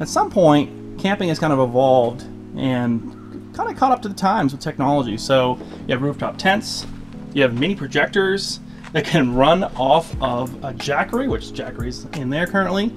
at some point, camping has kind of evolved and kind of caught up to the times with technology. So you have rooftop tents, you have mini projectors that can run off of a Jackery, which Jackery's in there currently,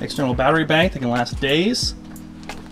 external battery bank that can last days.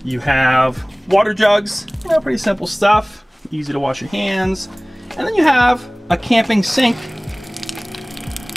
You have water jugs, you know, pretty simple stuff, easy to wash your hands. And then you have a camping sink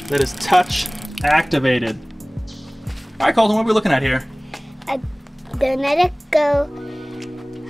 that is touch activated. All right, Colton, what are we looking at here? A Dometic Go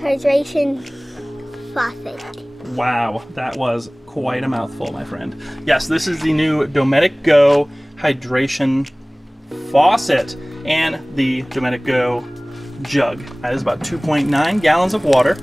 hydration faucet. Wow, that was quite a mouthful, my friend. Yes, this is the new Dometic Go hydration faucet and the Dometic Go jug. That is about 2.9 gallons of water.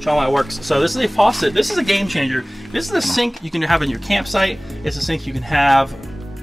Show how it works. So this is a faucet. This is a game changer. This is a sink you can have in your campsite. It's a sink you can have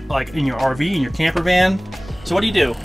like in your RV, in your camper van. So what do you do?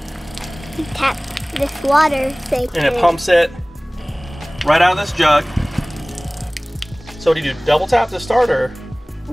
You tap this water sink And it pumps it right out of this jug. So what do you do? Double tap the starter.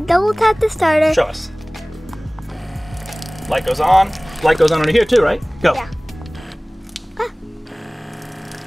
Double tap the starter. Show us. Light goes on. Light goes on under here too, right? Go. Yeah. Ah.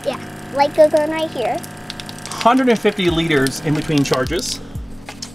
Yeah. Light goes on right here. 150 liters in between charges.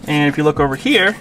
And if you look over here,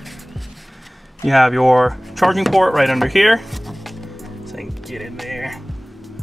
you have your charging port right under here. So you can get in there.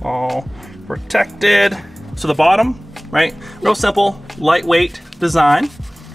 All protected. So the bottom, right? Real simple, lightweight design.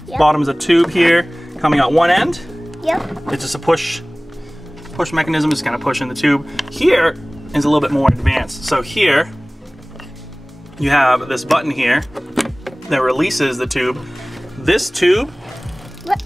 Yep. Bottom is a tube here coming out one end. Yep. It's just a push push mechanism, just kind of pushing the tube. Here is a little bit more advanced. So here you have this button here that releases the tube. This tube What?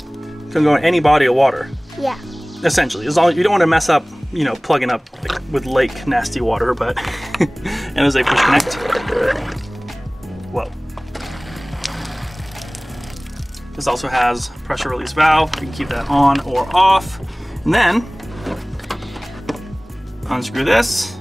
can go in any body of water, Yeah. Essentially. As long as you don't want to mess up, you know, plugging up with lake nasty water, but and as a push connect. Whoa. This also has pressure release valve. You can keep that on or off. And then unscrew this.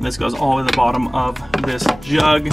This goes all the way to the bottom of this jug.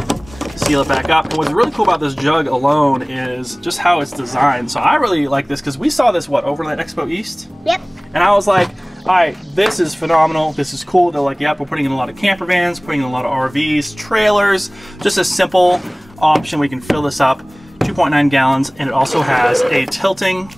Seal it back up. And what's really cool about this jug alone is just how it's designed. So I really like this because we saw this, what, Overland Expo East? Yep. And I was like, all right, this is phenomenal. This is cool. They're like, yep, we're putting in a lot of camper vans, putting in a lot of RVs, trailers. Just a simple option. We can fill this up, 2.9 gallons, and it also has a tilting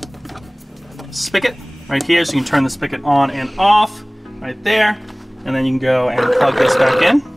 spigot right here. So you can turn the spigot on and off right there. And then you can go and plug this back in.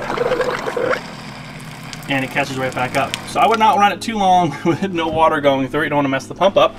Go. And it catches right back up. So I would not run it too long with no water going through it. You don't want to mess the pump up.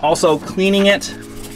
Also, cleaning it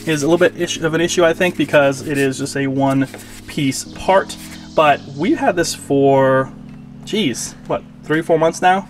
is a little bit of an issue, I think, because it is just a one piece part. But we've had this for, geez, what, three, four months now?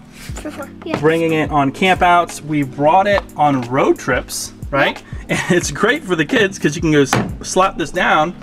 yeah. Bringing it on campouts. We brought it on road trips, right? And it's great for the kids because you can just slap this down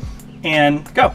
and go.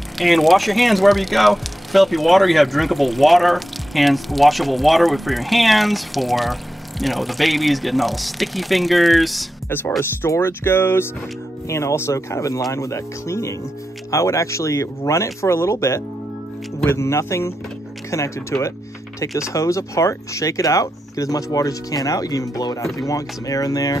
And wash your hands wherever you go. Fill up your water. You have drinkable water, hands washable water for your hands, for you know the babies getting all sticky fingers. As far as storage goes, and also kind of in line with that cleaning, I would actually run it for a little bit with nothing connected to it. Take this hose apart, shake it out, get as much water as you can out. You can even blow it out if you want, get some air in there.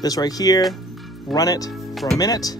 This right here, run it for a minute.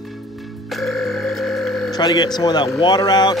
Try to get some of that water out.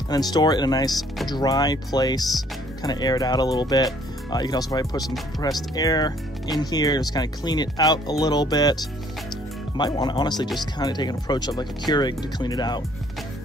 And then store it in a nice dry place, kind of air it out a little bit. Uh, you can also probably put some compressed air in here, just kind of clean it out a little bit. Might want to honestly just kind of take an approach of like a Keurig to clean it out.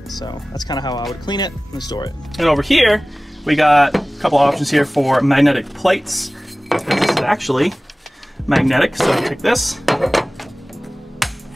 So that's kind of how I would clean it and store it. And over here, we got a couple options here for magnetic plates. This is actually magnetic, so take this,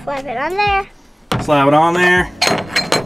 Slap it on there. slap it on there,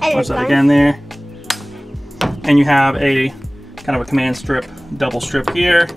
And Watch that on. again there. And you have a kind of a command strip, double strip here.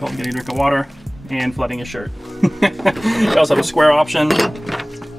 Go and get a drink of water and flooding your shirt. you also have a square option,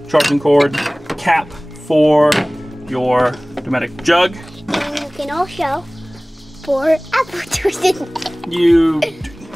charging cord, cap for your Dometic jug. And you can also pour apple juice in. You,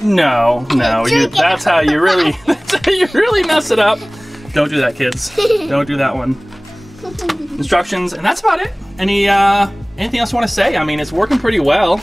no, no, you, that's how you really, that's how you really mess it up. Don't do that, kids. Don't do that one. Instructions, and that's about it. Any, uh, anything else you want to say? I mean, it's working pretty well.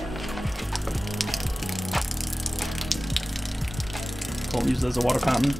Colt uses it as a water fountain.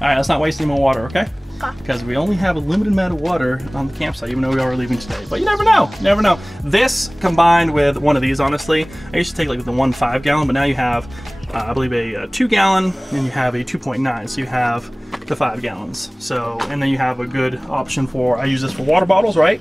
All right, let's not waste any more water, okay? Because we only have a limited amount of water on the campsite, even though we are leaving today. But you never know. You never know. This combined with one of these, honestly, I used to take like the one five gallon, but now you have, uh, I believe, a, a two gallon, and you have a 2.9. So you have the five gallons. So, and then you have a good option for. I use this for water bottles, right?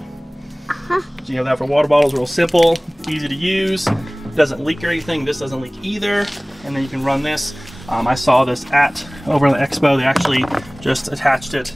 Uh-huh. So you have that for water bottles, real simple, easy to use, doesn't leak or anything. This doesn't leak either. And then you can run this. Um, I saw this at over in the expo. They actually just attached it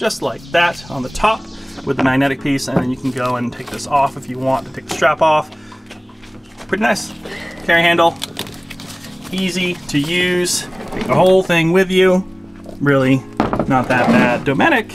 just like that on the top with the magnetic piece, and then you can go and take this off if you want to take the strap off. Pretty nice. Carry handle, easy to use. Take the whole thing with you. Really not that bad. Dometic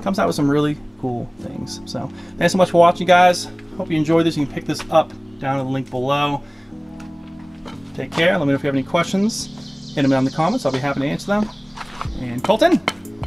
comes out with some really cool things. So thanks so much for watching, guys. Hope you enjoyed this. You can pick this up down in the link below. Take care. Let me know if you have any questions. Hit them down in the comments. I'll be happy to answer them. And Colton,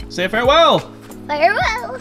say farewell. Farewell.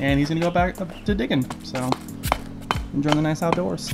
And he's gonna go back up to digging. So enjoy the nice outdoors.